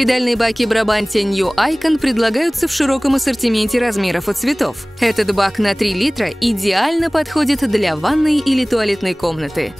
Педальные баки Brabantia New Icon предлагаются в широком ассортименте размеров и цветов. Этот бак на 3 литра идеально подходит для ванной или туалетной комнаты.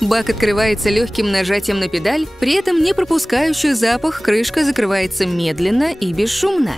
Бак открывается легким нажатием на педаль, при этом не пропускающий запах крышка закрывается медленно и бесшумно.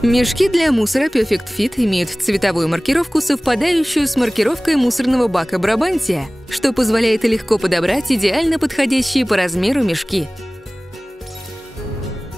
Мешки для мусора Perfect Fit имеют цветовую маркировку, совпадающую с маркировкой мусорного бака Брабантия, что позволяет легко подобрать идеально подходящие по размеру мешки.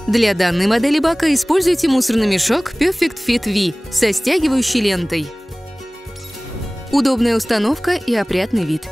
Для данной модели бака используйте мусорный мешок Perfect Fit V со стягивающей лентой. Удобная установка и опрятный вид.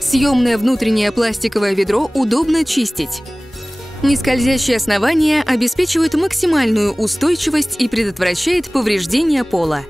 Съемное внутреннее пластиковое ведро удобно чистить. Нескользящее основание обеспечивает максимальную устойчивость и предотвращает повреждение пола.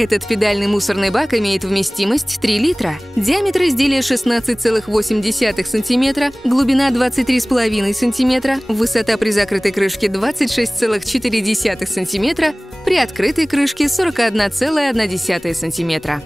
Этот педальный мусорный бак имеет вместимость 3 литра, диаметр изделия 16,8 см, глубина 23,5 см, высота при закрытой крышке 26,4 см, при открытой крышке 41,1 см.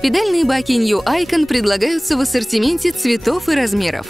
Педальные баки New Icon предлагаются в ассортименте цветов и размеров.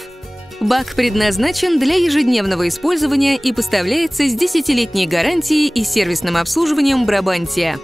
Бак предназначен для ежедневного использования и поставляется с 10-летней гарантией и сервисным обслуживанием Брабантия.